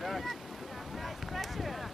Nice pressure.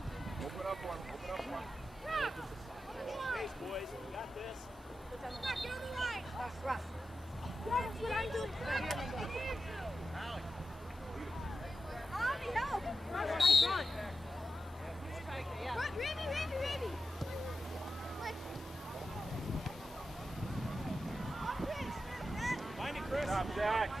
Zach.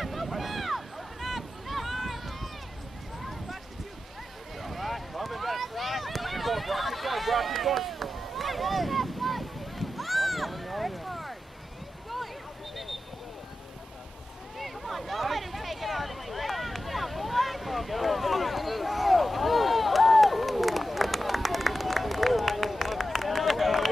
Go, go, go, go.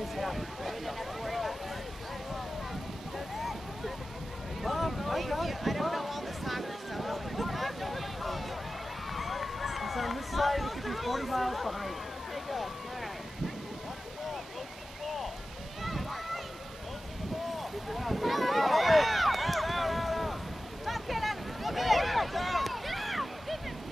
outside. He's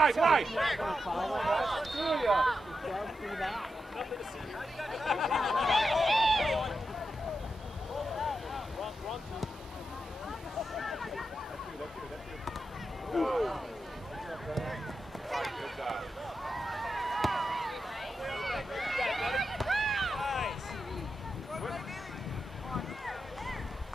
卖卖卖